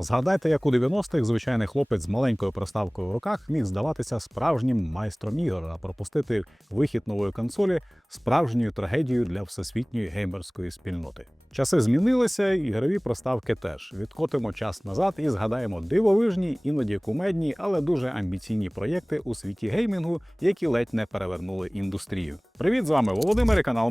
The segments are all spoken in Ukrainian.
Згадайте, як у 90-х звичайний хлопець з маленькою приставкою в руках міг здаватися справжнім майстром ігор, а пропустити вихід нової консолі справжньою трагедією для всесвітньої геймерської спільноти. Часи змінилися, ігрові приставки теж. Відкотимо час назад і згадаємо дивовижні, іноді кумедні, але дуже амбіційні проєкти у світі геймінгу, які ледь не перевернули індустрію. Привіт, з вами Володимир і канал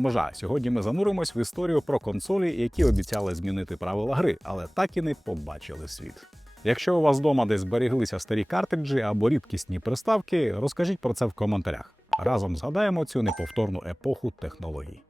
Межа. Сьогодні ми зануримось в історію про консолі, які обіцяли змінити правила гри, але так і не побачили світ. Якщо у вас вдома десь зберіглися старі картриджі або рідкісні приставки, розкажіть про це в коментарях. Разом згадаємо цю неповторну епоху технологій.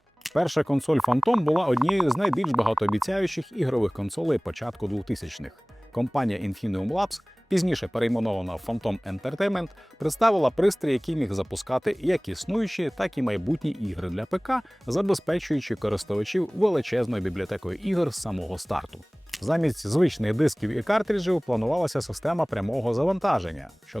Перша консоль Phantom була однією з найбільш багатообіцяючих ігрових консолей початку 2000-х. Компанія Infinium Labs, пізніше перейменована Phantom Entertainment, представила пристрій, який міг запускати як існуючі, так і майбутні ігри для ПК, забезпечуючи користувачів величезною бібліотекою ігор з самого старту. Замість звичних дисків і картриджів планувалася система прямого завантаження, що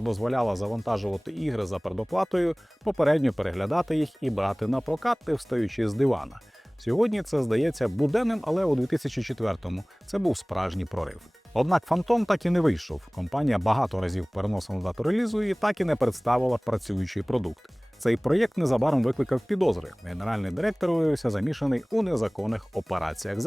дозволяла завантажувати ігри за предоплатою, попередньо переглядати їх і брати на прокат, не встаючи з дивана. Сьогодні це здається буденним, але у 2004-му це був справжній прорив. Однак Phantom так і не вийшов. Компанія багато разів переносила дату релізу і так і не представила працюючий продукт. Цей проєкт незабаром викликав підозри. Генеральний директор виявився замішаний у незаконних операціях з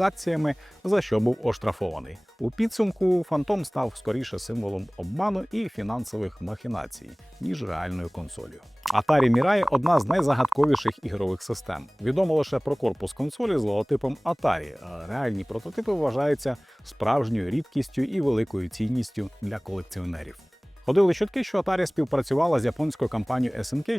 акціями, за що був оштрафований. У підсумку Phantom став скоріше символом обману і фінансових махінацій, ніж реальною консолью. Atari Mirai – одна з найзагадковіших ігрових систем. Відомо лише про корпус консолі з логотипом Atari, а реальні прототипи вважаються справжньою рідкістю і великою цінністю для колекціонерів. Ходили чутки, що Atari співпрацювала з японською компанією SNK,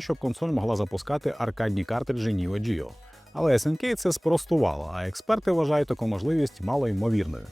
щоб консоль могла запускати аркадні картриджі Neo Geo. Але SNK це спростувало, а експерти вважають таку можливість малоймовірною.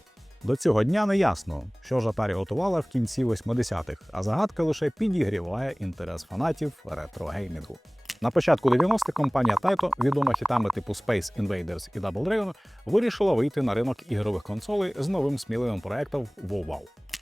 До цього дня не ясно, що ж Atari готувала в кінці 80-х, а загадка лише підігріває інтерес фанатів ретро-геймінгу. На початку 90-х компанія Taito, відома хітами типу Space Invaders і Double Dragon, вирішила вийти на ринок ігрових консолей з новим сміливим проектом WoW.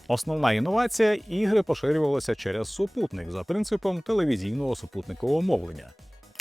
Основна інновація ігри поширювалися через супутник за принципом телевізійного супутникового мовлення.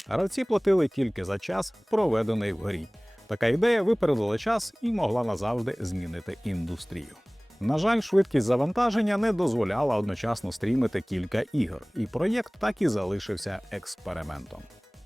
Гравці платили тільки за час, проведений в грі. Така ідея випередила час і могла назавжди змінити індустрію. На жаль, швидкість завантаження не дозволяла одночасно стрімити кілька ігор, і проєкт так і залишився експериментом.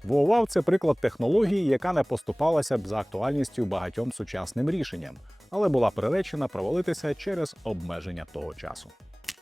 WoW – це приклад технології, яка не поступалася б за актуальністю багатьом сучасним рішенням, але була приречена провалитися через обмеження того часу.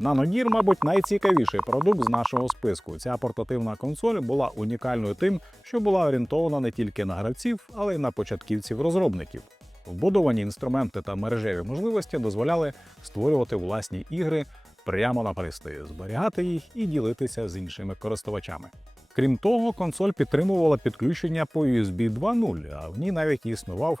NanoGear, мабуть, найцікавіший продукт з нашого списку. Ця портативна консоль була унікальною тим, що була орієнтована не тільки на гравців, але й на початківців-розробників. Вбудовані інструменти та мережеві можливості дозволяли створювати власні ігри прямо на пристрої, зберігати їх і ділитися з іншими користувачами. Крім того, консоль підтримувала підключення по USB 2.0, а в ній навіть існував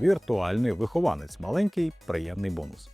віртуальний вихованець, маленький приємний бонус.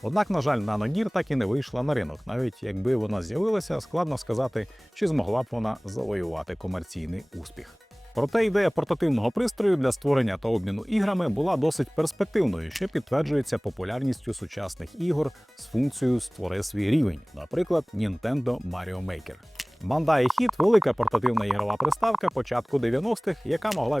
Однак, на жаль, NanoGear так і не вийшла на ринок. Навіть якби вона з'явилася, складно сказати, чи змогла б вона завоювати комерційний успіх. Проте ідея портативного пристрою для створення та обміну іграми була досить перспективною, що підтверджується популярністю сучасних ігор з функцією Створи свій рівень, наприклад, Nintendo Mario Maker. Bandai Hit – велика портативна ігрова приставка початку 90-х, яка могла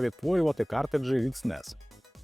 відтворювати картриджі від SNES.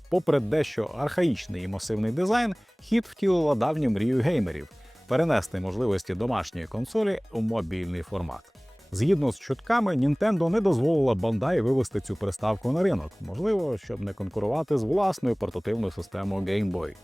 Попри дещо архаїчний і масивний дизайн, хіт втілила давню мрію геймерів перенести можливості домашньої консолі у мобільний формат. Згідно з чутками, Nintendo не дозволила Bandai вивести цю приставку на ринок, можливо, щоб не конкурувати з власною портативною системою Game Boy.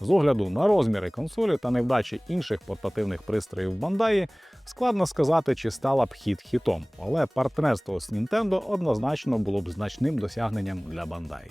З огляду на розміри консолі та невдачі інших портативних пристроїв Bandai, складно сказати, чи стала б хіт хітом, але партнерство з Nintendo однозначно було б значним досягненням для Bandai.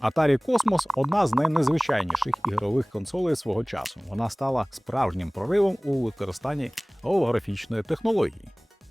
Atari Cosmos – одна з найнезвичайніших ігрових консолей свого часу. Вона стала справжнім проривом у використанні голографічної технології.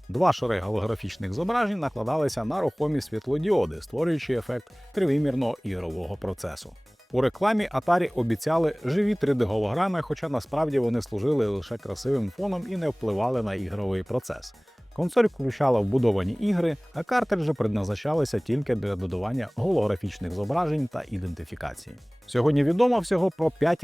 Два шари голографічних зображень накладалися на рухомі світлодіоди, створюючи ефект тривимірного ігрового процесу. У рекламі Atari обіцяли живі 3D-голограми, хоча насправді вони служили лише красивим фоном і не впливали на ігровий процес. Консоль включала вбудовані ігри, а картриджі предназначалися тільки для додавання голографічних зображень та ідентифікації. Сьогодні відомо всього про 5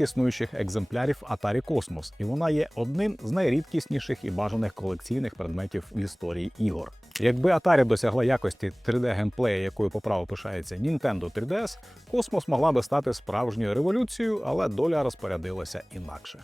існуючих екземплярів Atari Cosmos, і вона є одним з найрідкісніших і бажаних колекційних предметів в історії ігор. Якби Atari досягла якості 3D геймплея, якою по праву пишається Nintendo 3DS, космос могла би стати справжньою революцією, але доля розпорядилася інакше.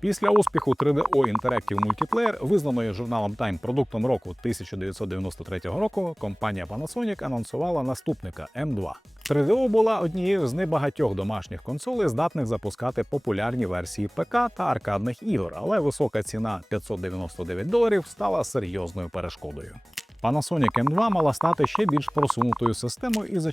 Після успіху 3DO Interactive Multiplayer, визнаної журналом Time продуктом року 1993 року, компанія Panasonic анонсувала наступника M2. 3DO була однією з небагатьох домашніх консолей, здатних запускати популярні версії ПК та аркадних ігор, але висока ціна 599 доларів стала серйозною перешкодою. Panasonic M2 мала стати ще більш просунутою системою і за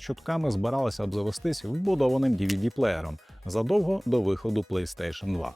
чутками збиралася обзавестись вбудованим DVD-плеєром задовго до виходу PlayStation 2.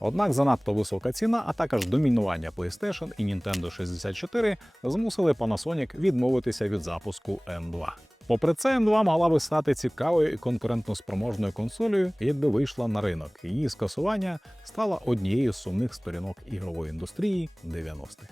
Однак занадто висока ціна, а також домінування PlayStation і Nintendo 64 змусили Panasonic відмовитися від запуску M2. Попри це, M2 могла би стати цікавою і конкурентно спроможною консолею, якби вийшла на ринок. Її скасування стало однією з сумних сторінок ігрової індустрії 90-х.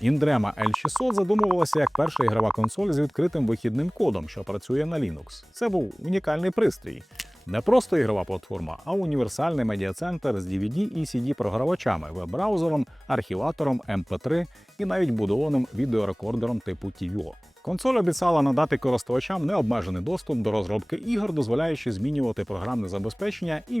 Індрема L600 задумувалася як перша ігрова консоль з відкритим вихідним кодом, що працює на Linux. Це був унікальний пристрій. Не просто ігрова платформа, а універсальний медіацентр з DVD і CD програвачами, веб-браузером, архіватором MP3 і навіть будованим відеорекордером типу TiVo. Консоль обіцяла надати користувачам необмежений доступ до розробки ігор, дозволяючи змінювати програмне забезпечення і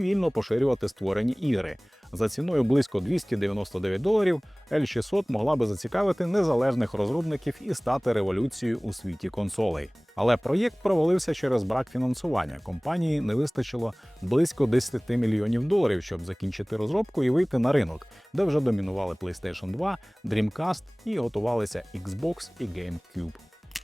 вільно поширювати створені ігри. За ціною близько 299 доларів L600 могла би зацікавити незалежних розробників і стати революцією у світі консолей. Але проєкт провалився через брак фінансування. Компанії не вистачило близько 10 мільйонів доларів, щоб закінчити розробку і вийти на ринок, де вже домінували PlayStation 2, Dreamcast і готувалися Xbox і GameCube.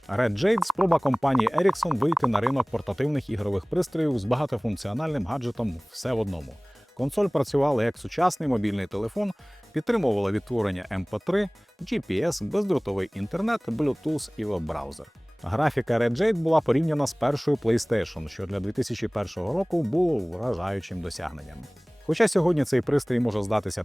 Red Jade – спроба компанії Ericsson вийти на ринок портативних ігрових пристроїв з багатофункціональним гаджетом все в одному. Консоль працювала як сучасний мобільний телефон, підтримувала відтворення MP3, GPS, бездротовий інтернет, Bluetooth і веб-браузер. Графіка Red Jade була порівняна з першою PlayStation, що для 2001 року було вражаючим досягненням. Хоча сьогодні цей пристрій може здатися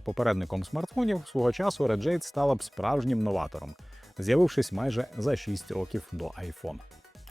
попередником смартфонів, свого часу Red Jade стала б справжнім новатором, з'явившись майже за 6 років до iPhone.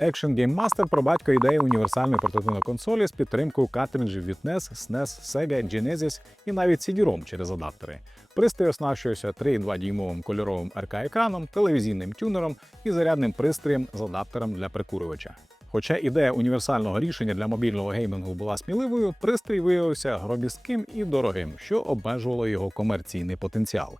Action Game Master про батько ідеї універсальної портативної консолі з підтримкою картриджів від NES, SNES, Sega, Genesis і навіть CD-ROM через адаптери. Пристрій оснащується 3,2 дюймовим кольоровим РК-екраном, телевізійним тюнером і зарядним пристроєм з адаптером для прикурювача. Хоча ідея універсального рішення для мобільного геймінгу була сміливою, пристрій виявився гробістким і дорогим, що обмежувало його комерційний потенціал.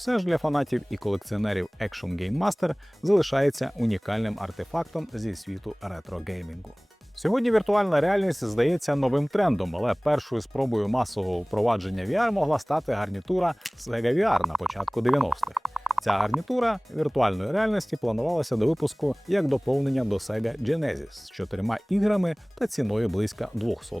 Все ж для фанатів і колекціонерів Action Game Master залишається унікальним артефактом зі світу ретро-геймінгу. Сьогодні віртуальна реальність здається новим трендом, але першою спробою масового впровадження VR могла стати гарнітура Sega VR на початку 90-х. Ця гарнітура віртуальної реальності планувалася до випуску як доповнення до Sega Genesis з чотирма іграми та ціною близько 200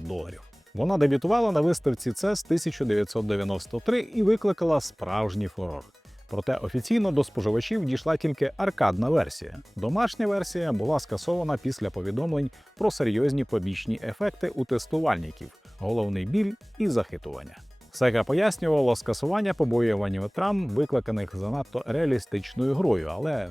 доларів. Вона дебютувала на виставці CES 1993 і викликала справжній фурор. Проте офіційно до споживачів дійшла тільки аркадна версія. Домашня версія була скасована після повідомлень про серйозні побічні ефекти у тестувальників, головний біль і захитування. Sega пояснювало скасування побоювань травм, викликаних занадто реалістичною грою, але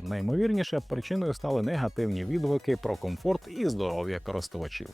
наймовірніше причиною стали негативні відгуки про комфорт і здоров'я користувачів.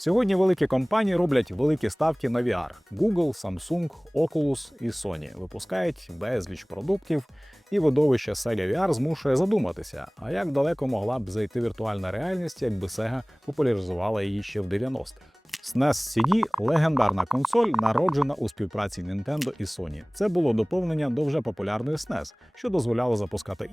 Сьогодні великі компанії роблять великі ставки на VR. Google, Samsung, Oculus і Sony випускають безліч продуктів, і видовище Sega VR змушує задуматися, а як далеко могла б зайти віртуальна реальність, якби Sega популяризувала її ще в 90-х. SNES CD – легендарна консоль, народжена у співпраці Nintendo і Sony. Це було доповнення до вже популярної SNES, що дозволяло запускати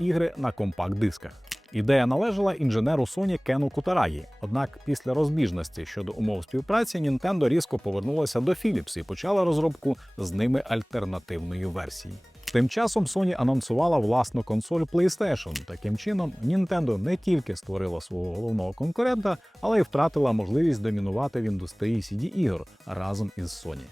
ігри на компакт-дисках. Ідея належала інженеру Sony Кену Кутарагі. Однак після розбіжності щодо умов співпраці Nintendo різко повернулася до Philips і почала розробку з ними альтернативної версії. Тим часом Sony анонсувала власну консоль PlayStation. Таким чином, Nintendo не тільки створила свого головного конкурента, але й втратила можливість домінувати в індустрії cd ігор разом із Sony.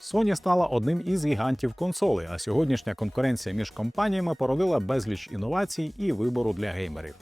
Sony стала одним із гігантів консолей, а сьогоднішня конкуренція між компаніями породила безліч інновацій і вибору для геймерів.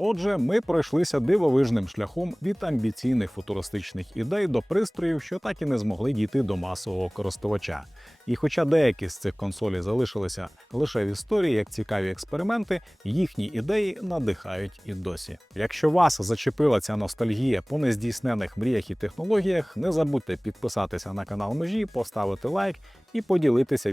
Отже, ми пройшлися дивовижним шляхом від амбіційних футуристичних ідей до пристроїв, що так і не змогли дійти до масового користувача. І хоча деякі з цих консолей залишилися лише в історії як цікаві експерименти, їхні ідеї надихають і досі. Якщо вас зачепила ця ностальгія по нездійснених мріях і технологіях, не забудьте підписатися на канал Межі, поставити лайк і поділитися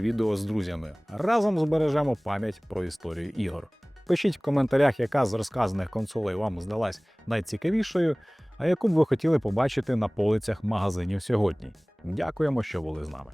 відео з друзями. Разом збережемо пам'ять про історію ігор. Пишіть в коментарях, яка з розказаних консолей вам здалась найцікавішою, а яку б ви хотіли побачити на полицях магазинів сьогодні. Дякуємо, що були з нами.